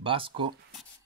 Basco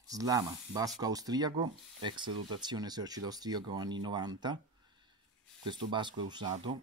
Slama, basco austriaco, ex dotazione esercito austriaco anni 90. Questo basco è usato,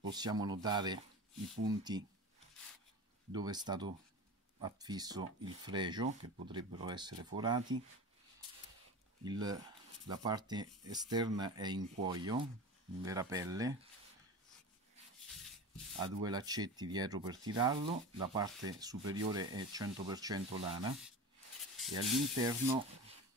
possiamo notare i punti dove è stato affisso il fregio, che potrebbero essere forati. Il, la parte esterna è in cuoio, in vera pelle, ha due laccetti dietro per tirarlo, la parte superiore è 100% lana e all'interno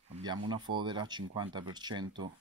abbiamo una fodera 50%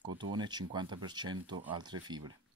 cotone e 50% altre fibre.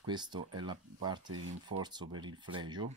Questa è la parte di rinforzo per il fregio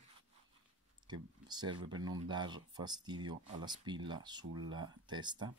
che serve per non dar fastidio alla spilla sulla testa.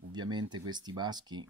Ovviamente questi baschi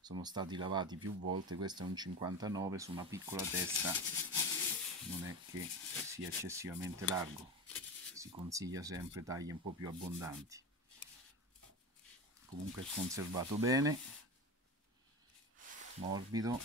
sono stati lavati più volte questo è un 59 su una piccola testa non è che sia eccessivamente largo. Si consiglia sempre tagli un po' più abbondanti. Comunque è conservato bene morbido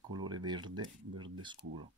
colore verde verde scuro